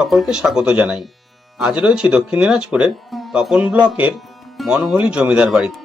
সকলকে স্বাগত জানাই। আজ রয়েছি দক্ষিণ দিনাজপুরের তপন ব্লকের মনহলি জমিদার বাড়িতে।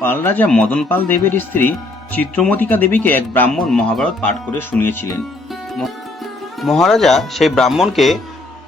পাল রাজা মদন পাল দেবের স্ত্রী চিত্রমতিকা দেবীকে এক ব্রাহ্মণ মহাভারত পাঠ করে শুনিয়েছিলেন। মহারাজা সেই ব্রাহ্মণকে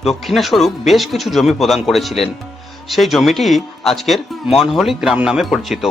দক্ষিণাস্বরূপ বেশ কিছু জমি প্রদান করেছিলেন। সেই জমিটি আজকের মনহলি গ্রাম নামে পরিচিত।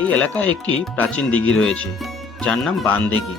এই এলাকায় একটি প্রাচীন দিঘি রয়েছে, যার নাম বানদিঘি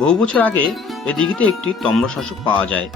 বহু বছর আগে এই দিঘিতে একটি তম্রশাসক পাওয়া যায়।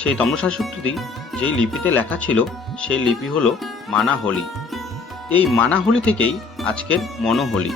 সেই তম্রশাসকটি যেই লিপিতে লেখা ছিল, সেই লিপি হলো মানাহলি। এই মানাহলি থেকেই আজকের মনোহলি।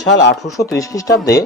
সাল আঠারোশো ত্রিশ খ্রিস্টাব্দে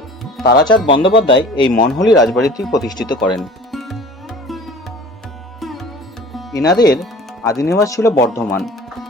তারাচাঁদ বন্দ্যোপাধ্যায় এই মনহলি রাজবাড়িটি প্রতিষ্ঠিত করেন। ইনাদের আদিনিবাস ছিল বর্ধমান।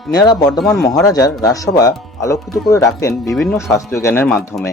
ইনারা বর্ধমান মহারাজার রাজসভা আলোকিত করে রাখতেন বিভিন্ন শাস্ত্রীয় জ্ঞানের মাধ্যমে।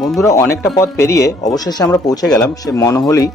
বন্ধুরা, অনেকটা পথ পেরিয়ে অবশেষে আমরা পৌঁছে গেলাম সে মনোহলি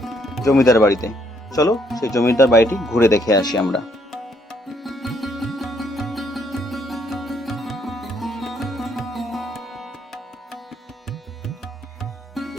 জমিদার বাড়িতে। চলো সেই জমিদার বাড়িটি ঘুরে দেখে আসি আমরা।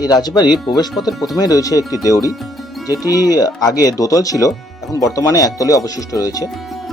এই রাজবাড়ির প্রবেশপথের প্রথমেই রয়েছে একটি দেউড়ি, যেটি আগে দোতল ছিল, এখন বর্তমানে একতলে অবশিষ্ট রয়েছে।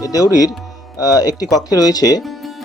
এই দেউড়ির একটি কক্ষে রয়েছে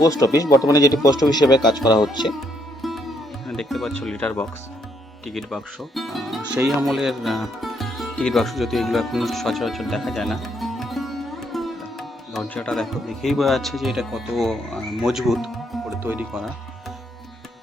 পোস্ট অফিস, বর্তমানে যেটি পোস্ট অফিস হিসেবে কাজ করা হচ্ছে। দেখতে পাচ্ছ লিটার বক্স, টিকিট বাক্স। সেই আমলের টিকিট বাক্স যদি এগুলো এখন সচরাচর দেখা যায় না। দরজাটা দেখো, দেখেই বোঝা যাচ্ছে যে এটা কত মজবুত করে তৈরি করা।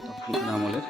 তখনকার আমলের।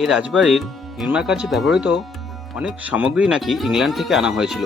এই রাজবাড়ির নির্মাণ কার্যে ব্যবহৃত অনেক সামগ্রী নাকি ইংল্যান্ড থেকে আনা হয়েছিল।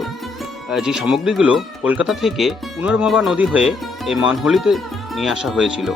যে সামগ্রীগুলো কলকাতা থেকে পুনর্ভবা নদী হয়ে এই মনহলিতে নিয়ে আসা হয়েছিল।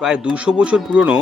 প্রায় দুশো বছর পুরনো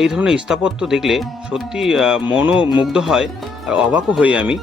এই ধরনের স্থাপত্য দেখলে সত্যি আহ, মনও মুগ্ধ হয় আর অবাকও হই আমি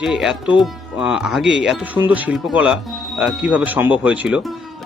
যে এত আগে এত সুন্দর শিল্পকলা কীভাবে সম্ভব হয়েছিল।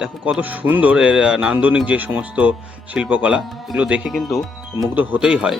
দেখো কত সুন্দর এর নান্দনিক যে সমস্ত শিল্পকলা, এগুলো দেখে কিন্তু মুগ্ধ হতেই হয়।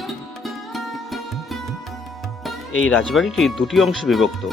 এই রাজবাড়িটি দুটি অংশে বিভক্ত।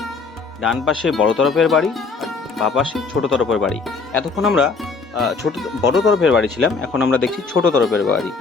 ডান পাশে বড় তরফের বাড়ি আর বা পাশে ছোট তরফের বাড়ি। এতক্ষণ আমরা ছোট, বড় তরফের বাড়ি ছিলাম, এখন আমরা দেখছি ছোট তরফের বাড়ি।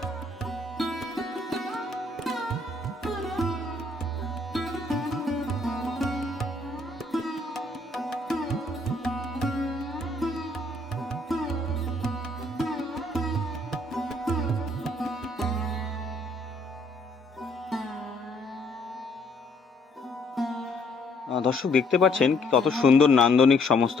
দর্শক দেখতে পাচ্ছেন কত সুন্দর নান্দনিক সমস্ত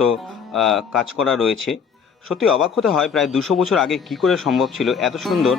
কাজ করা রয়েছে। সত্যি অবাক হতে হয় প্রায় দুশো বছর আগে কি করে সম্ভব ছিল এত সুন্দর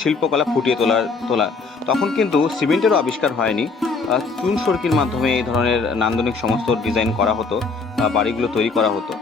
শিল্পকলা ফুটিয়ে তোলার তোলা। তখন কিন্তু সিমেন্টেরও আবিষ্কার হয়নি। চুন সরকির মাধ্যমে এই ধরনের নান্দনিক সমস্ত ডিজাইন করা হতো বাড়িগুলো তৈরি করা হতো।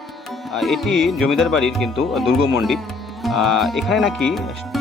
এটি জমিদার বাড়ির কিন্তু দুর্গমণ্ডপ আহ, এখানে নাকি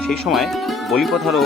সেই সময় বলিপথারও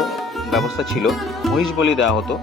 ব্যবস্থা ছিল মহিষ বলি দেওয়া হতো।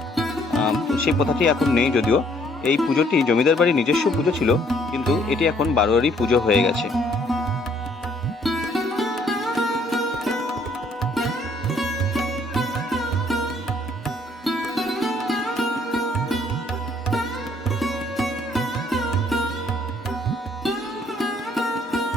সেই প্রথাটি এখন নেই যদিও। এই পুজোটি জমিদার বাড়ির নিজস্ব পুজো ছিল, কিন্তু এটি এখন বারোয়ারি পুজো হয়ে গেছে।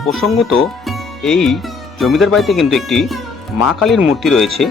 প্রসঙ্গত, এই জমিদার বাড়িতে কিন্তু একটি মা কালীর মূর্তি রয়েছে,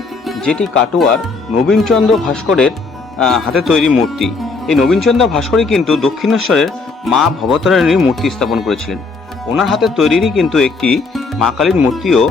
যেটি কাটোয়ার নবীনচন্দ্র ভাস্করের হাতে তৈরি মূর্তি। এই নবীনচন্দ্র ভাস্করই কিন্তু দক্ষিণেশ্বরের মা ভবতারিণীর মূর্তি স্থাপন করেছিলেন। ওনার হাতে তৈরিরই কিন্তু একটি মা কালীর মূর্তিও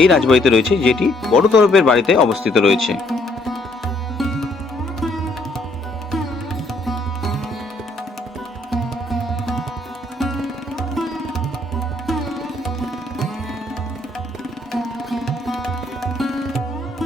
এই রাজবাড়িতে রয়েছে, যেটি বড় তরফের বাড়িতে অবস্থিত রয়েছে।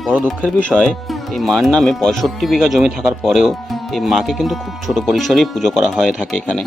বড় দুঃখের বিষয়, এই মার নামে পঁয়ষট্টি বিঘা জমি থাকার পরেও এই মাকে কিন্তু খুব ছোট পরিসরেই পুজো করা হয়ে থাকে এখানে।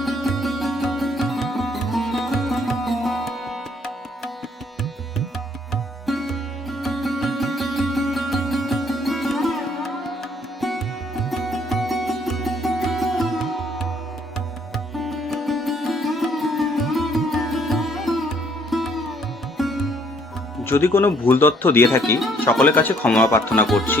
যদি কোনো ভুল তথ্য দিয়ে থাকি, সকলের কাছে ক্ষমা প্রার্থনা করছি।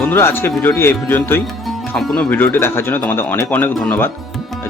বন্ধুরা, আজকে ভিডিওটি এই পর্যন্তই। সম্পূর্ণ ভিডিওটি দেখার জন্য তোমাদের অনেক অনেক ধন্যবাদ।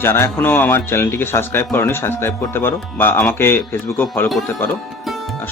যারা এখনও আমার চ্যানেলটিকে সাবস্ক্রাইব করনি, সাবস্ক্রাইব করতে পারো বা আমাকে ফেসবুকেও ফলো করতে পারো।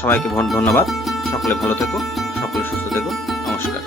সবাইকে ধন্যবাদ। সকলে ভালো থেকো, সকলে সুস্থ থেকো। নমস্কার।